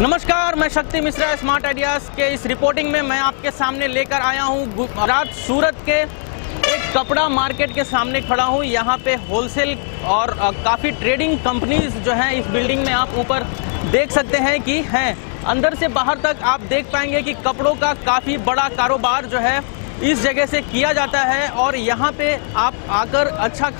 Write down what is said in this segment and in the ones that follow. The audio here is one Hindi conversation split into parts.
नमस्कार, मैं शक्ति मिश्रा स्मार्ट आइडियाज़ के इस रिपोर्टिंग में मैं आपके सामने लेकर आया हूँ रात सूरत के एक कपड़ा मार्केट के सामने खड़ा हूँ। यहाँ पे होलसेल और काफ़ी ट्रेडिंग कंपनीज़ जो हैं इस बिल्डिंग में आप ऊपर देख सकते हैं कि हैं। अंदर से बाहर तक आप देख पाएँगे कि कपड़ों का काफ़ी बड़ा कारोबार जो है इस जगह से किया जाता है और यहाँ पे आप आकर अच्छा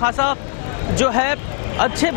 खासा जो है अच्छे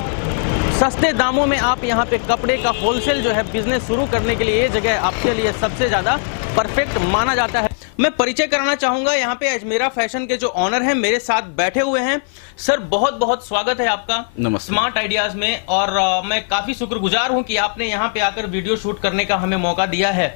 सस्ते दामों में आप यहाँ पे कपड़े का होलसेल जो है बिज़नेस शुरू करने के लिए ये जगह आपके लिए सबसे ज़्यादा परफेक्ट माना जाता है। मैं परिचय कराना चाहूँगा यहाँ पे अजमेरा फ़ैशन के जो ऑनर हैं मेरे साथ बैठे हुए हैं। सर बहुत बहुत स्वागत है आपका नमस्ते। स्मार्ट आइडियाज़ में और मैं काफ़ी शुक्रगुजार हूँ कि आपने यहाँ पे आकर वीडियो शूट करने का हमें मौका दिया है।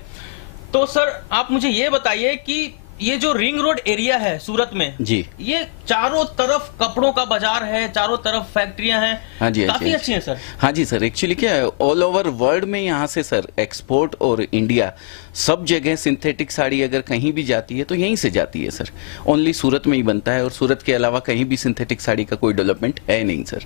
तो सर आप मुझे ये बताइए कि ये जो रिंग रोड एरिया है सूरत में जी। ये चारों तरफ़ कपड़ों का बाज़ार है चारों तरफ़ फैक्ट्रियाँ हैं। हाँ जी हाँ काफ़ी अच्छी हैं सर। हाँ जी सर एक्चुअली क्या है ऑल ओवर वर्ल्ड में यहाँ से सर एक्सपोर्ट और इंडिया सब जगह सिंथेटिक साड़ी अगर कहीं भी जाती है तो यहीं से जाती है सर। ओनली सूरत में ही बनता है और सूरत के अलावा कहीं भी सिंथेटिक साड़ी का कोई डेवलपमेंट है नहीं सर।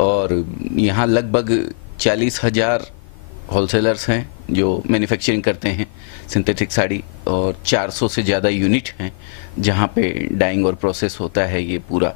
और यहाँ लगभग चालीस हज़ार होलसेलर्स हैं, जो मैन्युफैक्चरिंग करते हैं सिंथेटिक साड़ी, और 400 से ज़्यादा यूनिट हैं, जहाँ पे डाइंग और प्रोसेस होता है ये पूरा।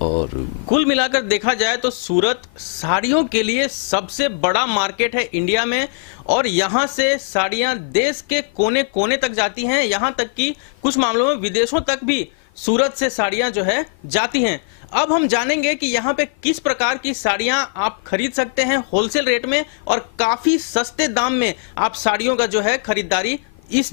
और कुल मिलाकर देखा जाए तो सूरत साड़ियों के लिए सबसे बड़ा मार्केट है इंडिया में, और यहाँ से साड़ियाँ देश के कोने कोने तक जाती हैं। यहाँ तक कि कुछ मामलों में विदेशों तक भी सूरत से साड़ियाँ जो है जाती हैं। अब हम जानेंगे कि यहाँ पे किस प्रकार की साड़ियाँ आप खरीद सकते हैं होलसेल रेट में और काफ़ी सस्ते दाम में आप साड़ियों का जो है खरीदारी इस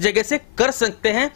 जगह से कर सकते हैं।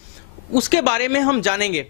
उसके बारे में हम जानेंगे।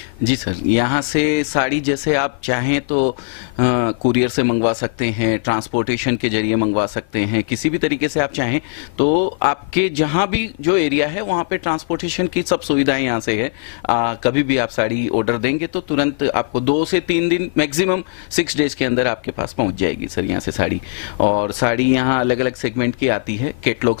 जी सर, यहाँ से साड़ी जैसे आप चाहें तो कुरियर से मंगवा सकते हैं ट्रांसपोर्टेशन के ज़रिए मंगवा सकते हैं किसी भी तरीके से आप चाहें तो आपके जहाँ भी जो एरिया है वहाँ पे ट्रांसपोर्टेशन की सब सुविधाएँ यहाँ से है। आ, कभी भी आप साड़ी ऑर्डर देंगे तो तुरंत आपको दो से तीन दिन मैक्सिमम सिक्स डेज़ के अंदर आपके पास पहुँच जाएगी सर यहाँ से साड़ी। और साड़ी यहाँ अलग अलग सेगमेंट की आती है। केटलॉग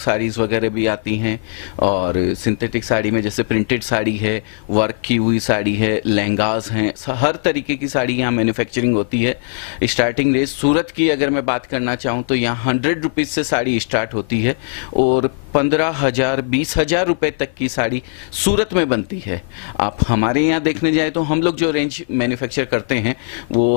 साड़ीज वगैरह भी आती हैं और सिंथेटिक साड़ी में जैसे प्रिंटेड साड़ी है वर्क की हुई साड़ी है लहंगाज हैं हर तरीके की साड़ी यहाँ मैन्युफैक्चरिंग होती है। स्टार्टिंग रेट सूरत की अगर मैं बात करना चाहूँ तो यहाँ हंड्रेड रुपीज़ से साड़ी स्टार्ट होती है और पंद्रह हज़ार, बीस हज़ार रुपए तक की साड़ी सूरत में बनती है। आप हमारे यहाँ देखने जाए तो हम लोग जो रेंज मैन्युफैक्चर करते हैं, वो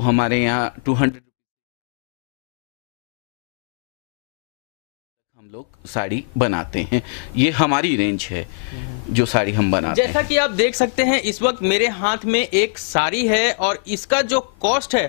हमारे यहाँ टू हंड्रेड हम लोग साड़ी बनाते हैं ये हमारी रेंज है जो साड़ी हम बनाते हैं जैसा कि आप देख सकते हैं इस वक्त मेरे हाथ में एक साड़ी है और इसका जो कॉस्ट है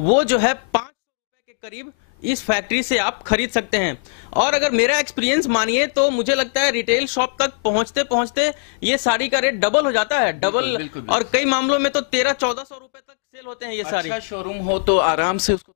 वो जो है पाँच रुपए के करीब इस फैक्ट्री से आप खरीद सकते हैं और अगर मेरा एक्सपीरियंस मानिए तो मुझे लगता है रिटेल शॉप तक पहुँचते पहुँचते ये साड़ी का रेट डबल हो जाता है डबल बिल्कुल, बिल्कुल। बिल्कुल। और कई मामलों में तो तेरह चौदह सौ रुपए तक सेल होते हैं ये साड़ी अच्छा शोरूम हो तो आराम से उसको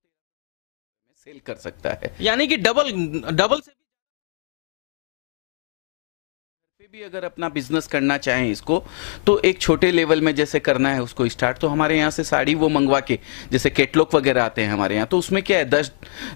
सेल कर सकता है यानी कि डबल डबल से भी अगर अपना बिज़नेस करना चाहें इसको तो एक छोटे लेवल में जैसे करना है उसको स्टार्ट तो हमारे यहाँ से साड़ी वो मंगवा के, जैसे केटलॉग वगैरह आते हैं हमारे यहाँ तो उसमें क्या है, दस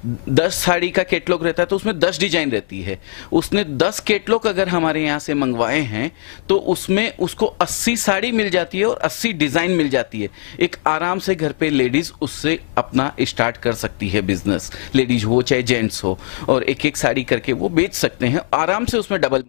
दस साड़ी का केटलॉग रहता है तो उसमें दस डिज़ाइन रहती है। उसने दस केटलॉग अगर हमारे यहाँ से मंगवाए हैं तो उसमें उसको अस्सी साड़ी मिल जाती है और अस्सी डिज़ाइन मिल जाती है। एक आराम से घर पे लेडीज़ उससे अपना स्टार्ट कर सकती है बिज़नेस लेडीज़ हो, चाहे जेंट्स हो, और एक एक साड़ी करके वो बेच सकते हैं, आराम से उसमें डबल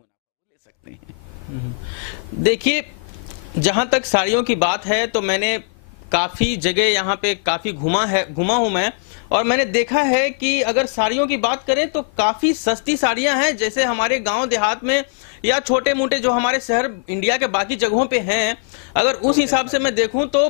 सकते हैं। देखिए जहाँ तक साड़ियों की बात है तो मैंने काफ़ी जगह यहाँ पे काफ़ी घुमा है घुमा हूँ मैं और मैंने देखा है कि अगर साड़ियों की बात करें तो काफ़ी सस्ती साड़ियाँ हैं जैसे हमारे गाँव देहात में या छोटे मोटे जो हमारे शहर इंडिया के बाकी जगहों पे हैं अगर उस हिसाब से मैं देखूँ तो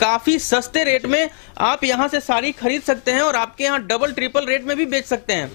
काफ़ी सस्ते रेट में आप यहाँ से साड़ी खरीद सकते हैं और आपके यहाँ डबल ट्रिपल रेट में भी बेच सकते हैं।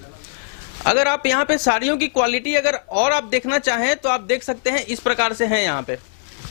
अगर आप यहाँ पे साड़ियों की क्वालिटी अगर और आप देखना चाहें तो आप देख सकते हैं इस प्रकार से है यहाँ पे।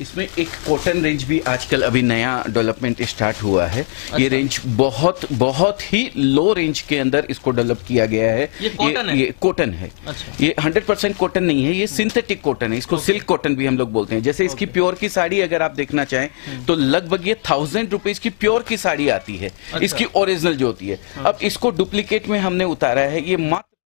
इसमें एक कॉटन रेंज भी आजकल अभी नया डेवलपमेंट स्टार्ट हुआ है। अच्छा। ये रेंज बहुत बहुत ही लो रेंज के अंदर इसको डेवलप किया गया है। ये cotton है? ये कॉटन है। अच्छा। ये 100% परसेंट कॉटन नहीं है ये सिंथेटिक कॉटन है। इसको सिल्क कॉटन भी हम लोग बोलते हैं। जैसे इसकी प्योर की साड़ी अगर आप देखना चाहें तो लगभग ये थाउज़ेंड रुपीज़ की प्योर की साड़ी आती है। इसकी ओरिजिनल जो होती है। अब इसको डुप्लीकेट में हमने उतारा है। ये मात्र हो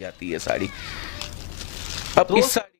जाती है साड़ी। अब तो- इस साड़ी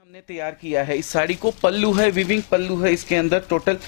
हमने तैयार किया है। इस साड़ी को पल्लू है विविंग पल्लू है इसके अंदर टोटल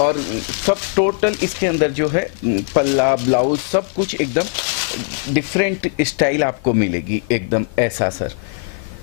और सब टोटल इसके अंदर जो है पल्ला ब्लाउज सब कुछ एकदम डिफरेंट स्टाइल आपको मिलेगी एकदम ऐसा सर।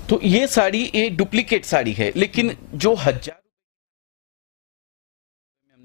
तो ये साड़ी ये डुप्लीकेट साड़ी है लेकिन जो हज़ार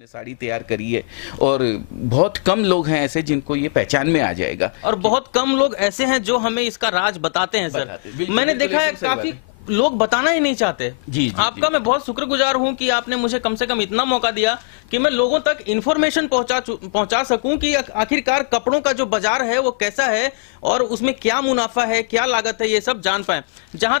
हमने साड़ी तैयार करी है और बहुत कम लोग हैं ऐसे जिनको ये पहचान में आ जाएगा और बहुत कम लोग ऐसे हैं जो हमें इसका राज बताते हैं सर। बिल्कुल, मैंने देखा है काफ़ी लोग बताना ही नहीं चाहते। जी, जी, आपका जी। मैं बहुत शुक्रगुजार हूँ कि आपने मुझे कम से कम इतना मौका दिया कि मैं लोगों तक इन्फॉर्मेशन पहुँचा पहुँचा सकूँ कि आखिरकार कपड़ों का जो बाज़ार है वो कैसा है और उसमें क्या मुनाफा है क्या लागत है ये सब जान पाए। जहाँ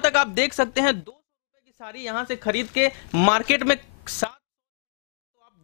तक आप देख सकते हैं दो रुपए की साड़ी यहाँ से खरीद के मार्केट में सात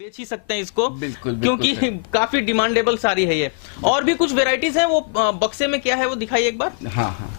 बेच ही सकते हैं इसको बिल्कुल, बिल्कुल क्योंकि काफ़ी डिमांडेबल साड़ी है ये। और भी कुछ वेराइटीज हैं वो बक्से में क्या है वो दिखाइए एक बार। हाँ हाँ।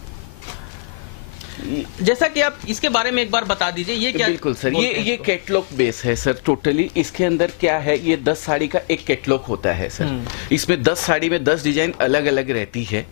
जैसा कि आप इसके बारे में एक बार बता दीजिए ये क्या बिल्कुल सर ये ये कैटलॉग बेस है सर टोटली इसके अंदर क्या है ये दस साड़ी का एक कैटलॉग होता है सर। हम्म। इसमें दस साड़ी में दस डिज़ाइन अलग अलग रहती है।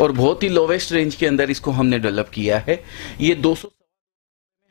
और बहुत ही लोवेस्ट रेंज के अंदर इसको हमने डेवलप किया है। ये 200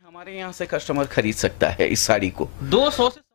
हमारे यहाँ से कस्टमर खरीद सकता है इस साड़ी को। दो सौ से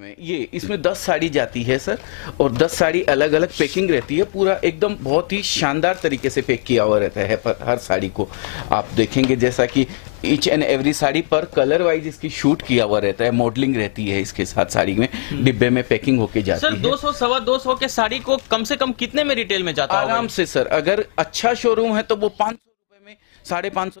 में। ये इसमें दस साड़ी जाती है सर और दस साड़ी अलग अलग पैकिंग रहती है। पूरा एकदम बहुत ही शानदार तरीके से पैक किया हुआ रहता है पर हर साड़ी को। आप देखेंगे जैसा कि ईच एंड एवरी साड़ी पर कलर वाइज इसकी शूट किया हुआ रहता है मॉडलिंग रहती है इसके साथ साड़ी में। डिब्बे में पैकिंग होके सर जाती है। दो सौ सवा दो सौ के साड़ी को कम से कम कितने में रिटेल में जाता होगा? आराम से सर अगर अच्छा शोरूम है तो वो पाँच सौ रुपए में साढ़े पाँच सौ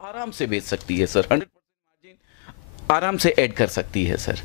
आराम से बेच सकती है, सर। हंड्रेड मार्जिन आराम से ऐड कर सकती है, सर।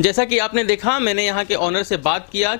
जैसा कि आपने देखा, मैंने यहाँ के ऑनर से बात किया।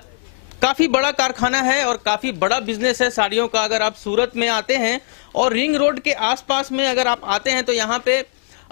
काफ़ी बड़ा कारखाना है और काफ़ी बड़ा बिज़नेस है साड़ियों का। अगर आप सूरत में आते हैं और रिंग रोड के आसपास में अगर आप आते हैं तो यहाँ पे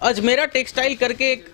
अजमेरा टेक्सटाइल करके एक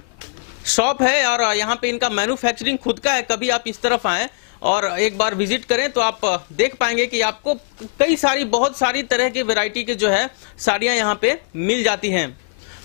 शॉप है और यहाँ पे इनका मैन्युफैक्चरिंग खुद का है। कभी आप इस तरफ़ आए और एक बार विज़िट करें तो आप देख पाएँगे कि आपको कई सारी बहुत सारी तरह की वैरायटी के जो है साड़ियाँ यहाँ पे मिल जाती हैं।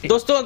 दोस्तों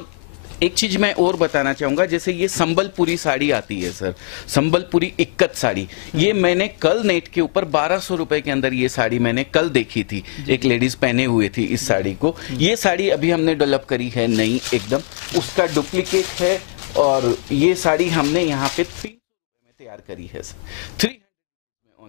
एक चीज़ मैं और बताना चाहूँगा जैसे ये संबलपुरी साड़ी आती है सर। संबलपुरी इक्कत साड़ी। ये मैंने कल नेट के ऊपर बारह सौ रुपए के अंदर ये साड़ी मैंने कल देखी थी। एक लेडीज़ पहने हुए थी इस साड़ी को। ये साड़ी अभी हमने डेवलप करी है नई एकदम। उसका डुप्लीकेट है और ये साड़ी हमने यहाँ पे थ्री में तैयार करी है सर। थ्री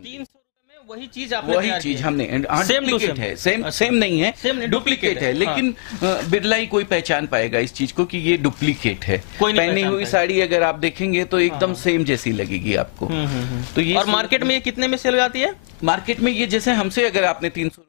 तीन सौ रुपए में वही चीज़ आपने वही चीज़ है। हमने। Same to डुप्लीकेट है सेम अच्छा। सेम नहीं है Same नहीं, डुप्लीकेट है। है, लेकिन अ, बिरला ही कोई पहचान पाएगा इस चीज़ को कि ये डुप्लीकेट है। पहनी हुई साड़ी अगर आप देखेंगे तो एकदम सेम जैसी लगेगी आपको। हम्म, हम्म, हम्म। तो ये और मार्केट में ये कितने में सेल जाती है? मार्केट में ये जैसे हमसे अगर आपने तीन सौ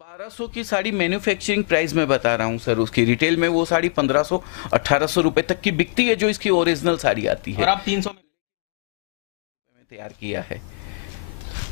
बारह सौ की साड़ी मैन्युफैक्चरिंग प्राइस में बता रहा हूँ सर उसकी। रिटेल में वो साड़ी पंद्रह सौ अठारह सौ रुपए तक की बिकती है जो इसकी ओरिजिनल साड़ी आती है। और आप तीन सौ तैयार किया है।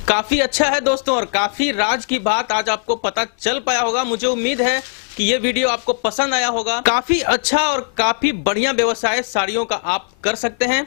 काफ़ी अच्छा है दोस्तों और काफ़ी राज की बात आज आपको पता चल पाया होगा। मुझे उम्मीद है कि ये वीडियो आपको पसंद आया होगा। काफ़ी अच्छा और काफ़ी बढ़िया व्यवसाय साड़ियों का आप कर सकते हैं।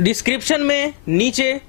डिस्क्रिप्शन में नीचे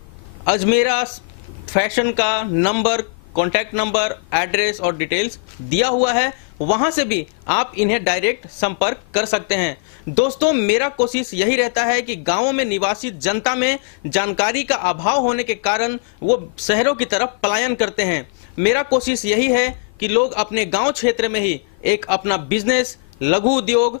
अजमेरा फ़ैशन का नंबर कॉन्टैक्ट नंबर एड्रेस और डिटेल्स दिया हुआ है। वहाँ से भी आप इन्हें डायरेक्ट संपर्क कर सकते हैं। दोस्तों, मेरा कोशिश यही रहता है कि गाँवों में निवासित जनता में जानकारी का अभाव होने के कारण वो शहरों की तरफ़ पलायन करते हैं। मेरा कोशिश यही है कि लोग अपने गाँव क्षेत्र में ही एक अपना बिज़नेस, लघु उद्योग,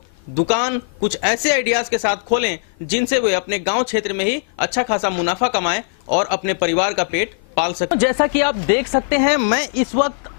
दुकान, कुछ ऐसे आइडियाज़ के साथ खोलें, जिनसे वे अपने गाँव क्षेत्र में ही अच्छा खासा मुनाफा कमाएँ और अपने परिवार का पेट पाल सकें। जैसा कि आप देख सकते हैं, मैं इस वक्त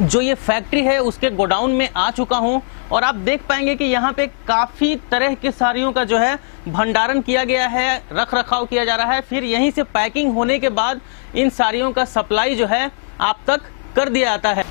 जो ये फैक्ट्री है, उसके गोडाउन में आ चुका हूँ और आप देख पाएँगे कि यहाँ पे काफ़ी तरह की साड़ियों का जो है भंडारण किया गया है रख रखाव किया जा रहा है। फिर यहीं से पैकिंग होने के बाद इन साड़ियों का सप्लाई जो है आप तक कर दिया जाता है।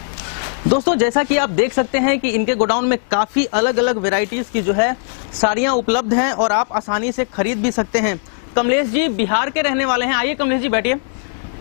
दोस्तों, जैसा कि आप देख सकते हैं कि इनके गोडाउन में काफ़ी अलग अलग वेराइटीज की जो है साड़ियाँ उपलब्ध हैं और आप आसानी से खरीद भी सकते हैं। कमलेश जी बिहार के रहने वाले हैं। आइए कमलेश जी बैठिए।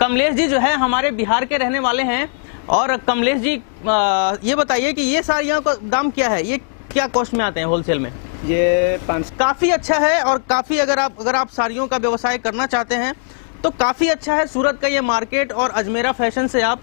कमलेश जी जो है हमारे बिहार के रहने वाले हैं। और कमलेश जी आ, ये बताइए कि ये साड़ियों का दाम क्या है? ये क्या कॉस्ट में आते हैं होलसेल में? ये पाँच काफ़ी अच्छा है और काफ़ी अगर आप अगर आप साड़ियों का व्यवसाय करना चाहते हैं तो काफ़ी अच्छा है सूरत का ये मार्केट और अजमेरा फ़ैशन से आप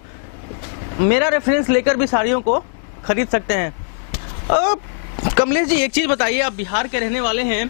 मेरा रेफरेंस लेकर भी साड़ियों को खरीद सकते हैं। कमलेश जी एक चीज़ बताइए आप बिहार के रहने वाले हैं।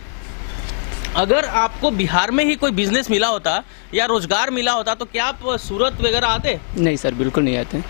अगर आपको बिहार में ही कोई बिज़नेस मिला होता या रोज़गार मिला होता तो क्या आप सूरत वगैरह आते? नहीं सर बिल्कुल नहीं आते।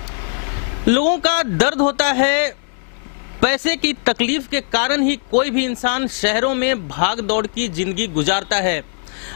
लोगों का दर्द होता है। पैसे की तकलीफ़ के कारण ही कोई भी इंसान शहरों में भाग दौड़ की ज़िंदगी गुजारता है।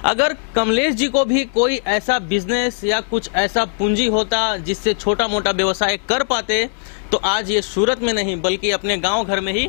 अगर कमलेश जी को भी कोई ऐसा बिज़नेस या कुछ ऐसा पूंजी होता जिससे छोटा मोटा व्यवसाय कर पाते तो आज ये सूरत में नहीं बल्कि अपने गाँव घर में ही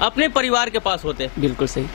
अपने परिवार के पास होते। बिल्कुल सही।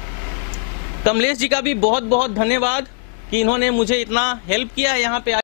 कमलेश जी का भी बहुत बहुत धन्यवाद कि इन्होंने मुझे इतना हेल्प किया यहाँ पे